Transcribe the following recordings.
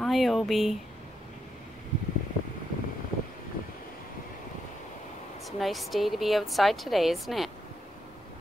Hi, Obi. It's a nice day to be outside today, isn't it?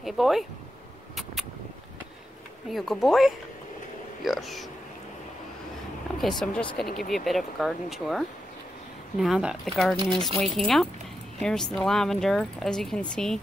Hey, boy? Are you a good boy? Yes. Okay, so I'm just going to give you a bit of a garden tour. Now that the garden is waking up, here's the lavender. As you can see,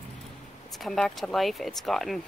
it's come back to life. It's gotten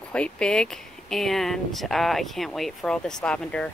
quite big, and uh, I can't wait for all this lavender.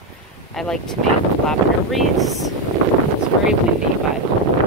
I like to make lavender wreaths. It's very windy, but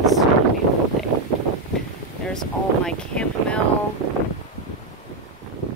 it's still a beautiful day. There's all my chamomile.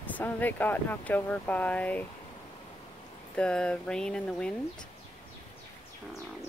Some of it got knocked over by the rain and the wind. Um,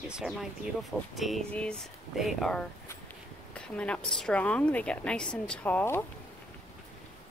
these are my beautiful daisies. They are coming up strong. They get nice and tall.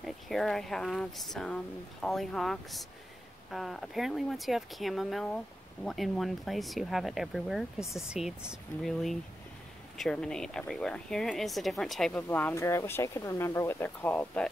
Right here I have some hollyhocks. Uh, apparently once you have chamomile in one place, you have it everywhere because the seeds really germinate everywhere. Here is a different type of lavender. I wish I could remember what they're called, but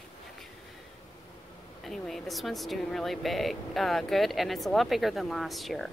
anyway, this one's doing really big, uh, good, and it's a lot bigger than last year.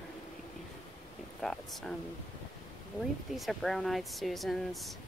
We've got some, I believe these are brown-eyed Susans,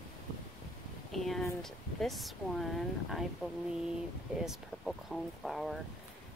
and this one, I believe, is purple coneflower.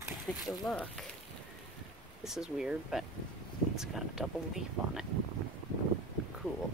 And if you look, this is weird, but it's got a double leaf on it. Cool.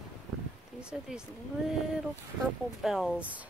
These are these little purple bells.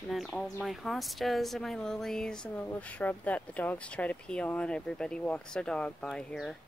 And then all my hostas and my lilies and the little shrub that the dogs try to pee on. Everybody walks their dog by here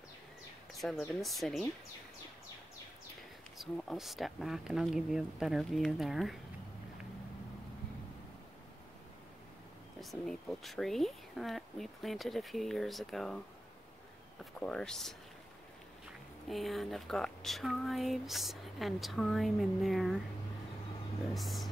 because I live in the city. So I'll step back and I'll give you a better view there. A maple tree that we planted a few years ago, of course. And I've got chives and thyme in there. This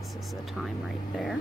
this is the thyme right there.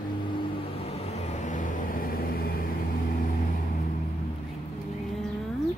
And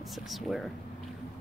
this is where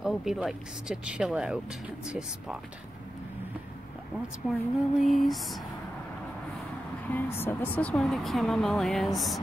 Obi likes to chill out. That's his spot. Got lots more lilies. Okay, so this is where the chamomile is.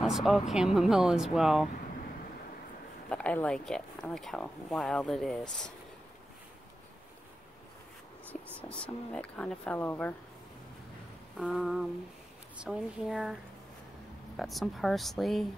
That's all chamomile as well. But I like it. I like how wild it is. See, so some of it kind of fell over. Um, so in here, got some parsley,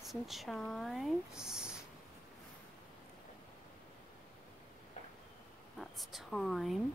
some chives. That's thyme.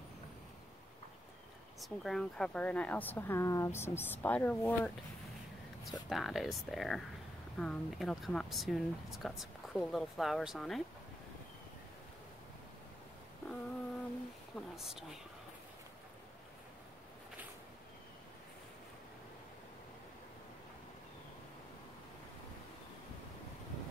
Some ground cover, and I also have some spiderwort. That's what that is there. Um, it'll come up soon. It's got some cool little flowers on it. Um, what else do I have?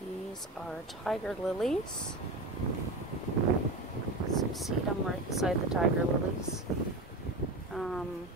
These are tiger lilies. Some sedum right beside the tiger lilies. Um,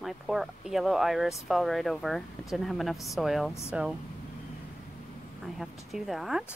my poor yellow iris fell right over. It didn't have enough soil, so I have to do that.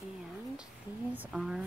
And these are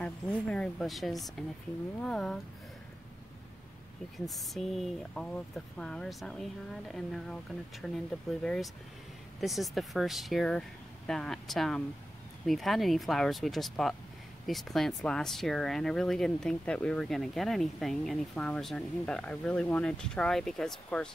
our blueberry bushes, and if you look, you can see all of the flowers that we had, and they're all going to turn into blueberries. This is the first year that um, we've had any flowers. We just bought these plants last year, and I really didn't think that we were going to get anything, any flowers or anything, but I really wanted to try because, of course,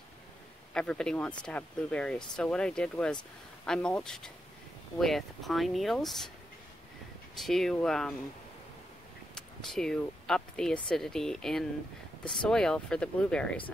everybody wants to have blueberries. So what I did was I mulched with pine needles to um, to up the acidity in the soil for the blueberries.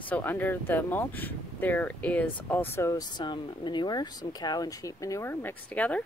So under the mulch, there is also some manure, some cow and sheep manure mixed together.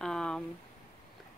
Um,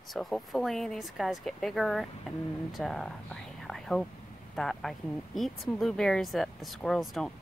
so hopefully these guys get bigger and uh, I, I hope that I can eat some blueberries that the squirrels don't,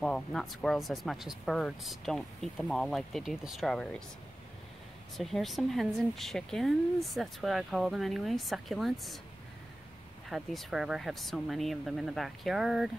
well, not squirrels as much as birds don't eat them all like they do the strawberries. So here's some hens and chickens. That's what I call them anyway, succulents. I've had these forever. I have so many of them in the backyard.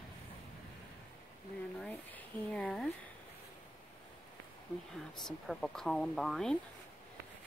And right here, we have some purple columbine.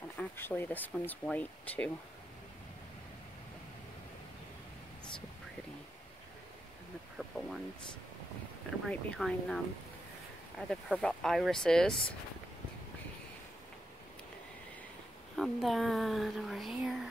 And actually, this one's white too. So pretty. And the purple ones. And right behind them are the purple irises. And then over here,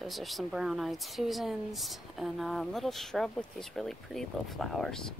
those are some brown-eyed Susans and a little shrub with these really pretty little flowers.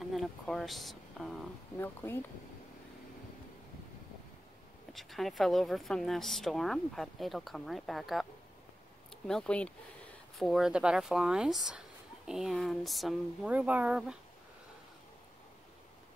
And then, of course, uh, milkweed, which kind of fell over from the storm, but it'll come right back up. Milkweed for the butterflies and some rhubarb.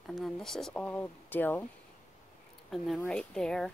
And then this is all dill. And then right there,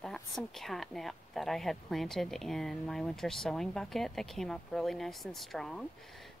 that's some catnip that I had planted in my winter sowing bucket that came up really nice and strong.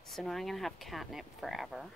So now I'm going to have catnip forever.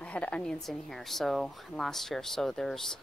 I had onions in here so last year, so there's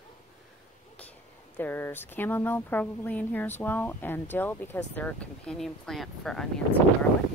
there's chamomile probably in here as well, and dill because they're a companion plant for onions and garlic.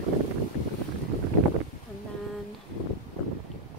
And then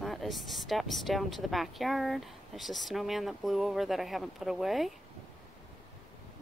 that is the steps down to the backyard. There's a snowman that blew over that I haven't put away.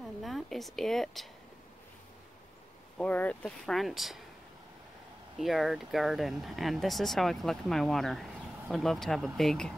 And that is it for the front yard garden. And this is how I collect my water. I'd love to have a big,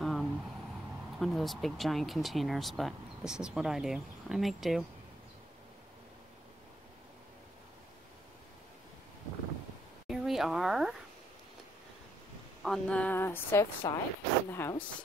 um, one of those big giant containers, but this is what I do. I make do. Here we are on the south side of the house,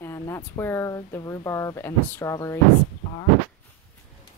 and that's where the rhubarb and the strawberries are.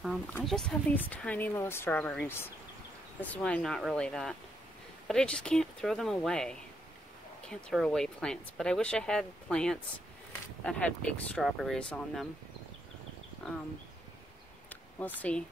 Um, I just have these tiny little strawberries. This is why I'm not really that. But I just can't throw them away can't throw away plants, but I wish I had plants that had big strawberries on them. Um, we'll see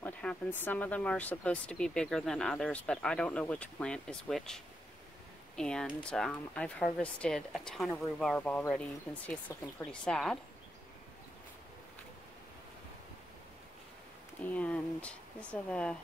what happens. Some of them are supposed to be bigger than others, but I don't know which plant is which. And um, I've harvested a ton of rhubarb already. You can see it's looking pretty sad. And these are the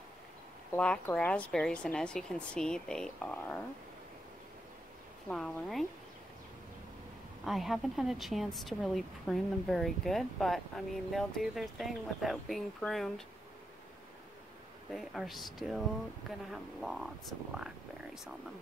black raspberries, and as you can see, they are flowering. I haven't had a chance to really prune them very good, but I mean, they'll do their thing without being pruned. They are still going to have lots of blackberries on them.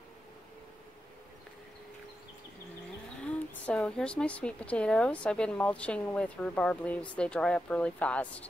And so here's my sweet potatoes. I've been mulching with rhubarb leaves. They dry up really fast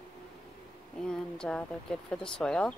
and uh, they're good for the soil.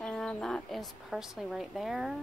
And that is parsley right there.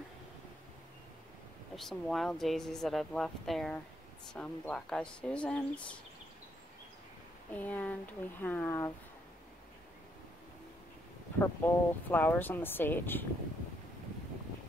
There's some wild daisies that I've left there. Some black eye Susans. And we have purple flowers on the sage.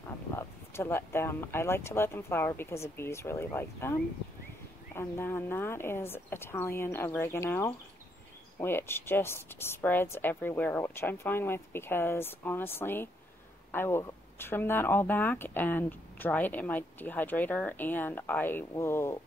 I love to let them, I like to let them flower because the bees really like them. And then that is Italian oregano, which just spreads everywhere, which I'm fine with because honestly, I will trim that all back and dry it in my dehydrator and I will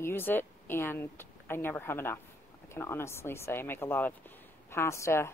use it and I never have enough. I can honestly say I make a lot of pasta,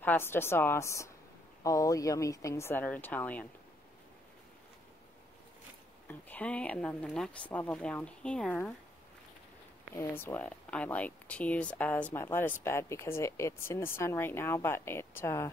pasta sauce, all yummy things that are Italian. Okay, and then the next level down here is what I like to use as my lettuce bed because it, it's in the sun right now, but it uh,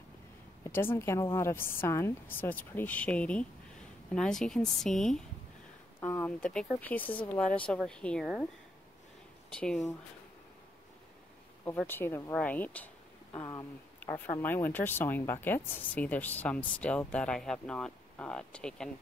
it doesn't get a lot of sun, so it's pretty shady. And as you can see, um, the bigger pieces of lettuce over here to over to the right um, are from my winter sowing buckets. See, there's some still that I have not uh, taken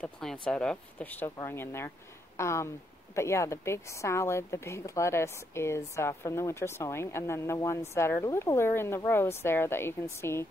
the plants out of. They're still growing in there. Um, but yeah, the big salad, the big lettuce is uh, from the winter sowing, and then the ones that are littler in the rows there that you can see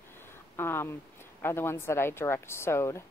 um, are the ones that I direct sowed.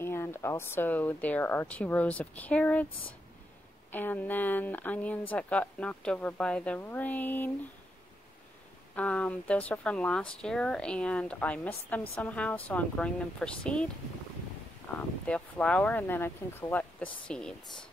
And also there are two rows of carrots, and then onions that got knocked over by the rain. Um, those are from last year, and I missed them somehow, so I'm growing them for seed. Um, they'll flower, and then I can collect the seeds.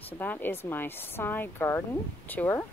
So that is my side garden tour.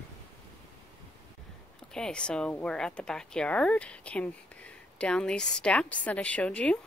Okay, so we're at the backyard. Came down these steps that I showed you.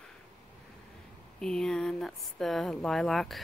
And that's the lilac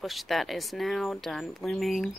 bush that is now done blooming.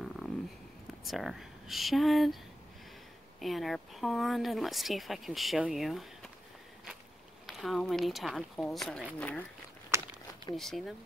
Um, that's our shed and our pond. And let's see if I can show you. how many tadpoles are in there. Can you see them?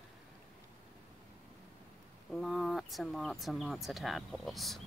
Lots and lots and lots of tadpoles.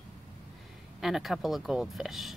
And a couple of goldfish.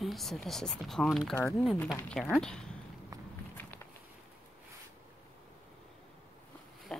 Okay, so this is the pond garden in the backyard. That,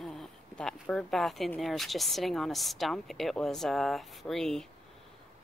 that bird bath in there is just sitting on a stump. It was a free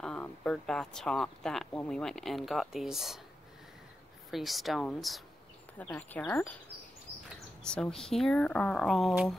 um, bird bath top that when we went and got these free stones for the backyard. So here are all,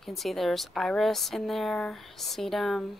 you can see there's iris in there, sedum,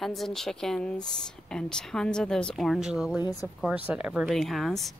hens and chickens, and tons of those orange lilies, of course, that everybody has.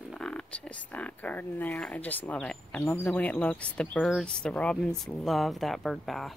And that is that garden there. I just love it. I love the way it looks. The birds, the robins love that bird bath.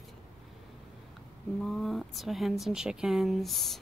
Lots of hens and chickens.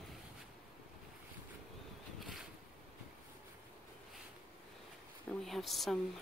And we have some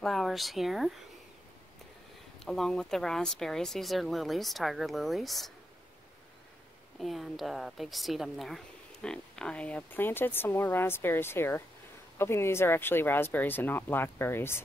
flowers here along with the raspberries. These are lilies, tiger lilies and a big sedum there. And I uh, planted some more raspberries here, hoping these are actually raspberries and not blackberries.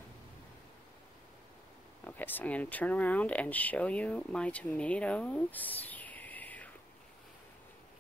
Okay, so I'm going to turn around and show you my tomatoes.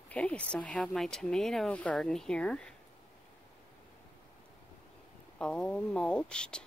Okay, so I have my tomato garden here, all mulched.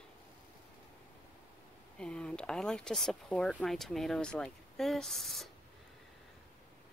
And I like to support my tomatoes like this.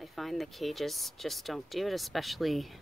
I find the cages just don't do it, especially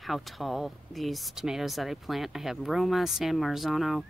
how tall these tomatoes that I plant. I have Roma, San Marzano,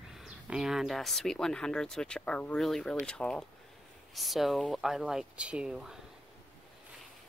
and uh, Sweet 100s, which are really, really tall. So I like to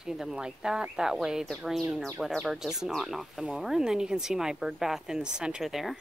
do them like that. That way the rain or whatever does not knock them over. And then you can see my bird bath in the center there.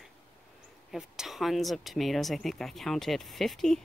I have tons of tomatoes. I think I counted 50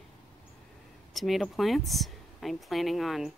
tomato plants. I'm planning on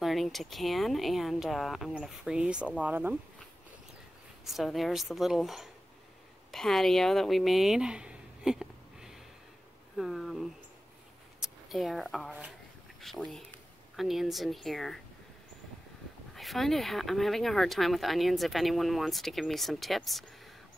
learning to can and uh, I'm going to freeze a lot of them. So there's the little patio that we made. um, there are actually onions in here. I find it ha I'm having a hard time with onions if anyone wants to give me some tips.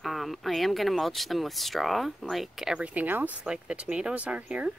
Um, I am going to mulch them with straw like everything else, like the tomatoes are here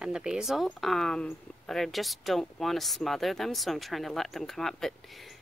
and the basil. Um, but I just don't want to smother them, so I'm trying to let them come up. But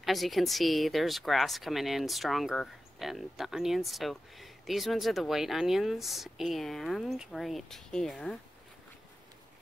as you can see, there's grass coming in stronger than the onions. So these ones are the white onions, and right here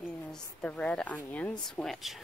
is the red onions, which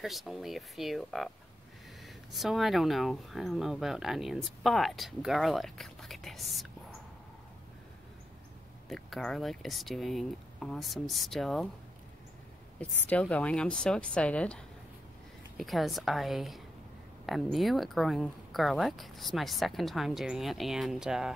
there's only a few up. So I don't know. I don't know about onions, but garlic. Look at this. Ooh. The garlic is doing awesome still. It's still going. I'm so excited because I am new at growing garlic. This is my second time doing it and uh,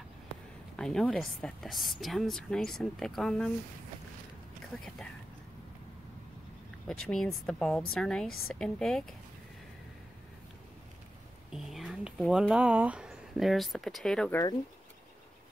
I noticed that the stems are nice and thick on them. Look at that. Which means the bulbs are nice and big. And voila, there's the potato garden.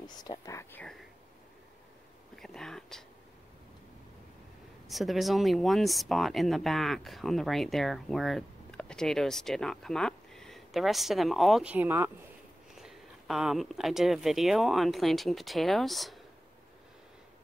Let me step back here. Look at that. So there was only one spot in the back on the right there where potatoes did not come up. The rest of them all came up. Um, I did a video on planting potatoes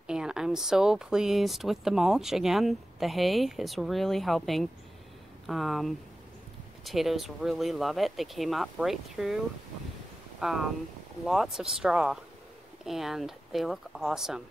and I'm so pleased with the mulch. Again, the hay is really helping. Um, potatoes really love it. They came up right through um, lots of straw and they look awesome.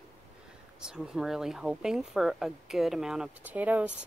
So I'm really hoping for a good amount of potatoes.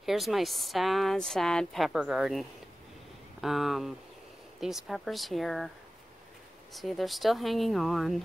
Here's my sad, sad pepper garden. Um, these peppers here, see, they're still hanging on.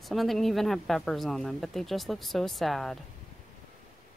Some of them even have peppers on them, but they just look so sad.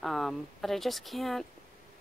Um, but I just can't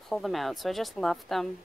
pull them out, so I just left them.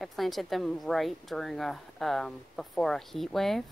I planted them right during a, um, before a heat wave.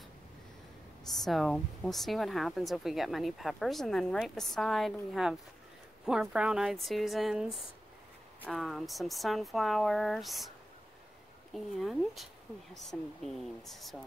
So we'll see what happens if we get many peppers. And then right beside we have more brown-eyed Susans, um, some sunflowers, and we have some beans. So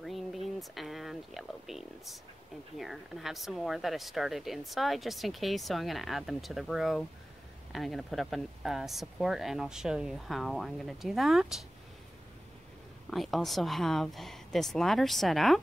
green beans and yellow beans in here. And I have some more that I started inside just in case, so I'm going to add them to the row And I'm going to put up a uh, support and I'll show you how I'm going to do that. I also have this ladder set up.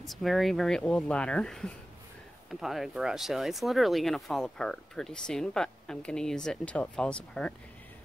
It's a very, very old ladder. I bought it at a garage sale. It's literally going to fall apart pretty soon, but I'm going to use it until it falls apart.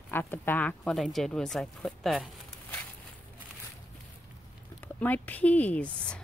At the back, what I did was I put the put my peas,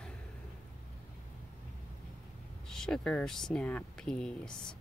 sugar snap peas.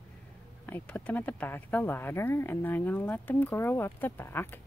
I put them at the back of the ladder, and then I'm going to let them grow up the back.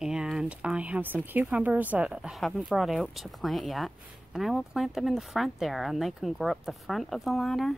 And I have some cucumbers that I haven't brought out to plant yet. And I will plant them in the front there, and they can grow up the front of the ladder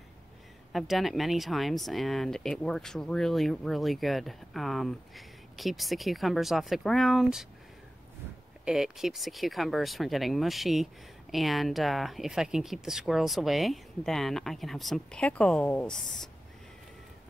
I've done it many times and it works really, really good. Um, keeps the cucumbers off the ground. It keeps the cucumbers from getting mushy. And uh, if I can keep the squirrels away, then I can have some pickles.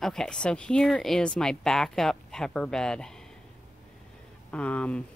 Okay, so here is my backup pepper bed. Um,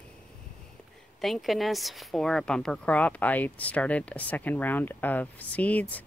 thank goodness for a bumper crop. I started a second round of seeds.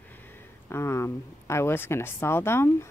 Um, I was going to sell them,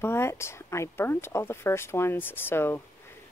but I burnt all the first ones, so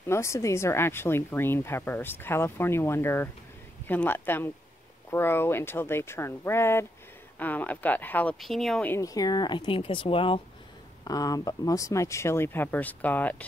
most of these are actually green peppers. California Wonder, you can let them grow until they turn red. Um, I've got jalapeno in here, I think, as well. Um, but most of my chili peppers got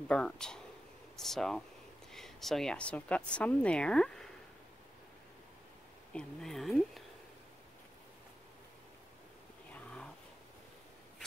burnt. So, so yeah, so I've got some there. And then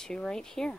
two right here.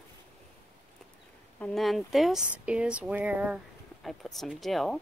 And then this is where I put some dill,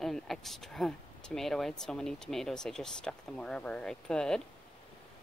an extra tomato. I had so many tomatoes, I just stuck them wherever I could.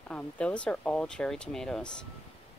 Um, those are all cherry tomatoes.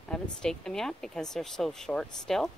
I haven't staked them yet because they're so short still.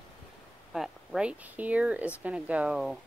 But right here is going to go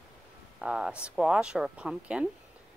uh, squash or a pumpkin.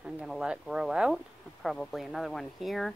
I'm going to let it grow out. Probably another one here.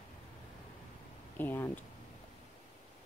And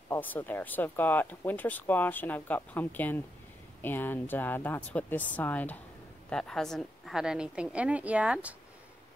also there. So I've got winter squash and I've got pumpkin and uh, that's what this side that hasn't had anything in it yet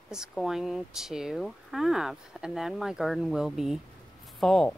is going to have. And then my garden will be full.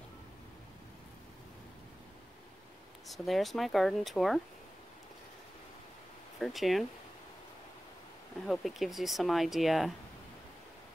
So there's my garden tour for June. I hope it gives you some idea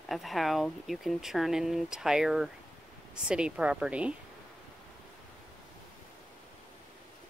of how you can turn an entire city property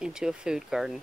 into a food garden.